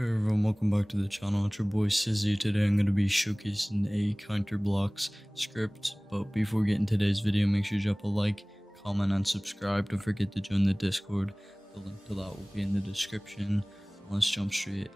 Hey everyone, welcome back to the channel. It's your boy Cizzy. Today I'm going to be showcasing a Counter Blox script. But before getting today's video, make sure you drop a like, comment, and subscribe. Don't forget to join the Discord. The link to that will be in the description. Let's jump straight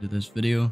into this video.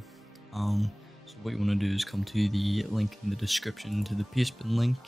Um, so what you want to do is come to the link in the description to the Pastebin link.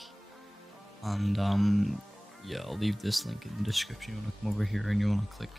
And um, yeah, I'll leave this link in the description. You want to come over here and you want to click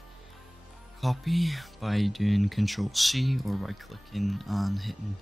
copy by doing control C or by clicking and hitting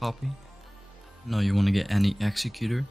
copy. Now you want to get any executor.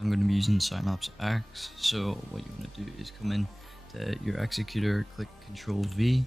I'm going to be using Synapse X. So what you want to do is come in to your executor, click control V,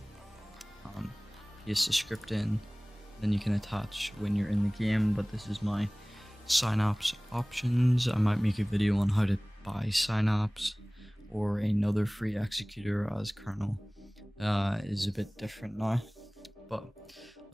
um, paste the script in, then you can attach when you're in the game, but this is my Synapse options. I might make a video on how to buy Synapse or another free executor as Krnl uh, is a bit different now. But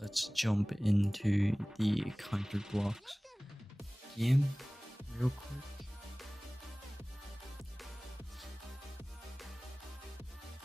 let's jump into the Counter Blox game real quick.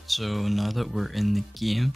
So now that we're in the game,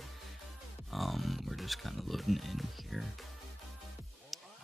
um, we're just kind of loading in here.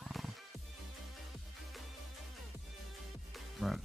Uh, right.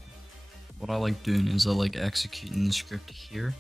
What I like doing is I like executing the script here.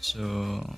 So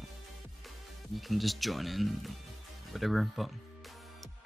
you can just join in, whatever. But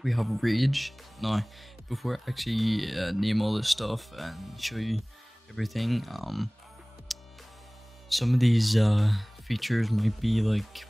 we have Rage now. Before I actually uh, name all this stuff and show you everything, um, some of these uh, features might be like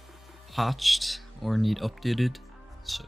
patched or need updated. So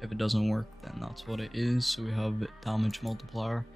if it doesn't work, then that's what it is. So we have damage multiplier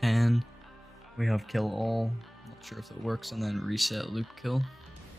10. We have kill all. Not sure if it works, and then reset loop kill.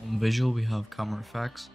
On visual, we have camera effects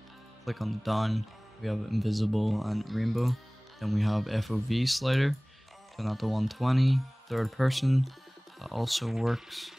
click on done. We have invisible and rainbow. Then we have FOV slider. Turn that to 120 third person. That also works.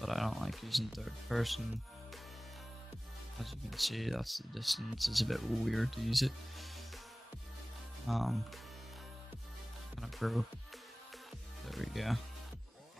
But I don't like using third person. As you can see that's the distance. It's a bit weird to use it. Um kind of pro there we go.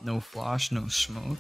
No flash no smoke.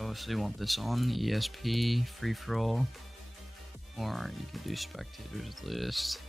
Obviously want this on. ESP free for all or you can do spectators list.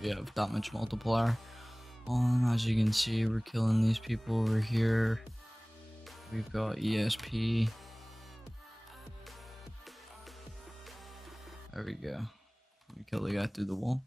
We have damage multiplier on. As you can see, we're killing these people over here. We've got ESP. There we go. We kill the guy through the wall.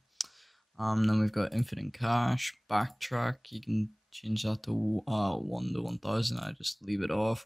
Um, then we've got infinite cash, backtrack. You can change that to uh, 1 to 1000. I just leave it off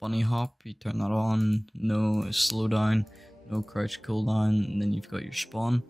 bunny hop, you turn that on, no slowdown, no crouch cooldown, and then you've got your spawn,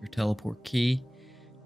your teleport key,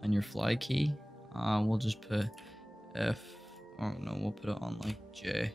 and your fly key. Uh, we'll just put F, or no, we'll put it on like J.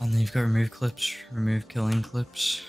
And then you've got remove clips, remove killing clips,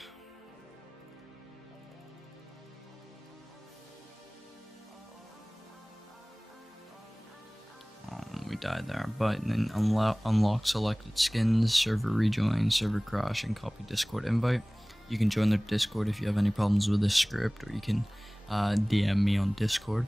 died there, but then unlock, unlock selected skins, server rejoin, server crash, and copy Discord invite. You can join the Discord if you have any problems with this script, or you can uh, DM me on Discord.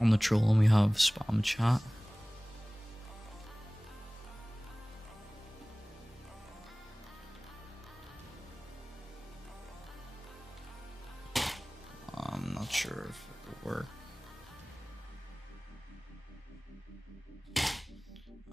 On the troll, we have spam chat.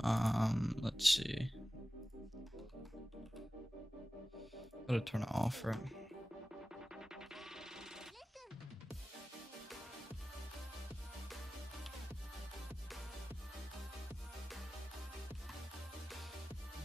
Um, let's see. Gotta turn it off, right?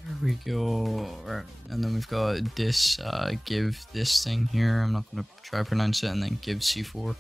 There we go. Right. And then we've got this, uh, give this thing here. I'm not gonna try pronounce it. And then give C4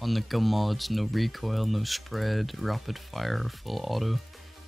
on the gun mods. No recoil, no spread, rapid fire, full auto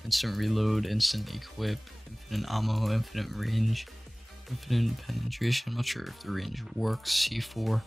instant reload, instant equip, infinite ammo, infinite range, infinite penetration. I'm not sure if the range works. C4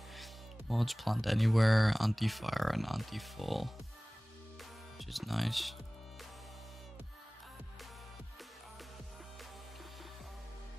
mods plant anywhere, anti-fire and anti-fall, which is nice.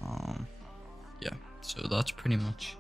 Um, yeah, so that's pretty much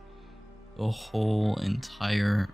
the whole entire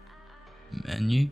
menu.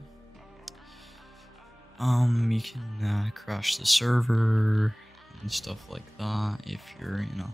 Um, you can uh, crash the server and stuff like that if you're, you know,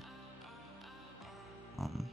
um,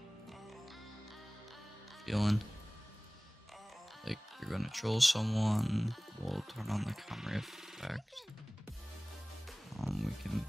feeling. Like you're gonna troll someone, we'll turn on the camera effect. Um, we can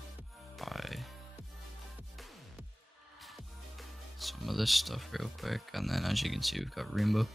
buy some of this stuff real quick, and then as you can see, we've got rainbow.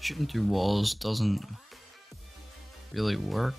Shooting through walls doesn't really work.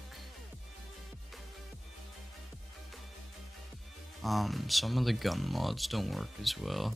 Um, some of the gun mods don't work as well.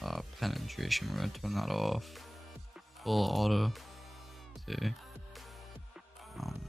Uh, penetration, we're gonna turn that off. Full auto, too. Um,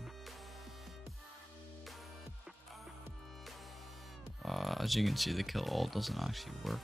uh, as you can see, the kill all doesn't actually work.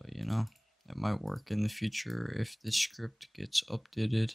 But you know, it might work in the future if this script gets updated.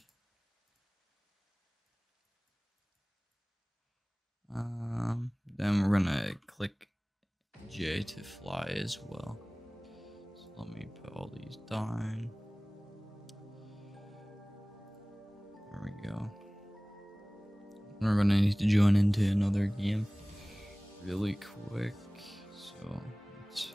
Um, then we're gonna click J to fly as well. So let me put all these down. There we go. We're gonna need to join into another game really quick. So let's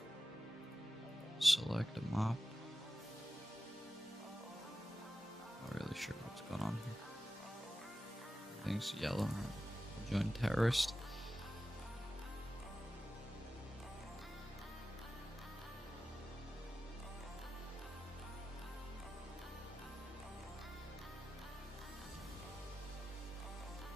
select a map. Not really sure what's going on here. Things yellow. Join terrorist.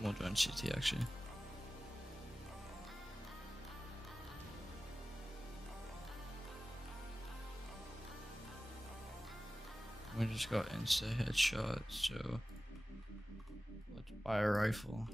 We'll join CT actually. We just got insta headshot, so let's buy a rifle.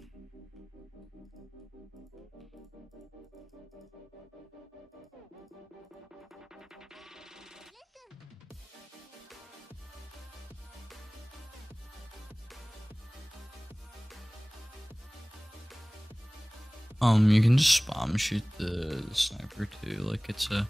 Um, you can just spam shoot the, sniper too, like it's a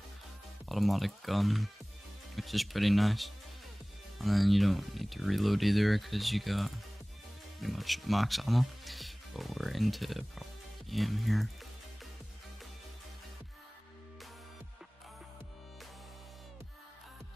automatic gun, which is pretty nice. And then you don't need to reload either because you got pretty much max ammo. But we're into proper game here.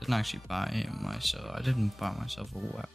Didn't actually buy myself. I didn't buy myself a weapon.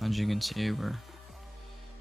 As you can see, we're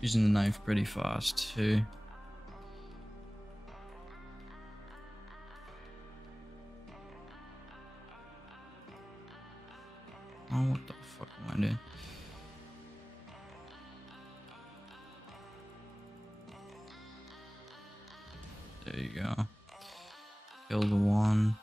using the knife pretty fast too. Oh, what the fuck am I doing? There you go. Kill the one.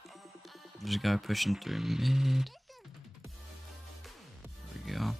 There's a guy pushing through mid. There we go.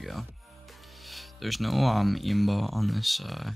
We go. There's no um aimbot on this uh,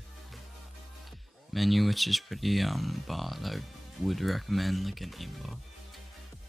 menu, which is pretty um bad. I would recommend like an aimbot,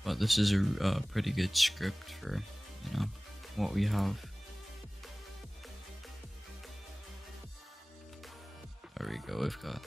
but this is a, a pretty good script for you know what we have. There we go. We've got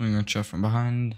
I'm gonna shot from behind.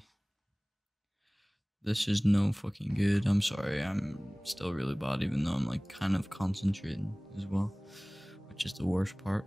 This is no fucking good. I'm sorry. I'm still really bad, even though I'm like kind of concentrating as well, which is the worst part.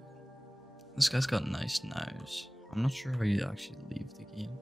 This guy's got nice knives. I'm not sure how you actually leave the game.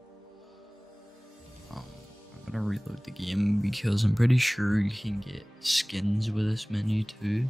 Um, I'm gonna reload the game because I'm pretty sure you can get skins with this menu too,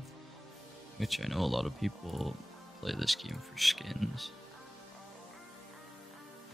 which I know a lot of people play this game for skins.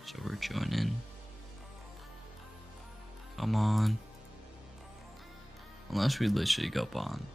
So we're joining. Come on. Unless we literally go on.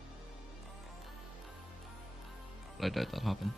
But I doubt that happened.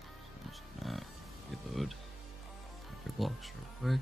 So I'm just gonna reload Roblox real quick.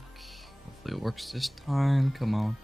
Hopefully it works this time. Come on.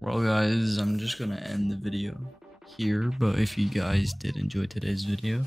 Well guys, I'm just gonna end the video here. But if you guys did enjoy today's video,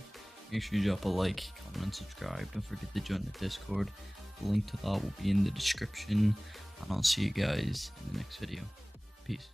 make sure you drop a like, comment, subscribe. Don't forget to join the Discord. The link to that will be in the description. And I'll see you guys in the next video. Peace.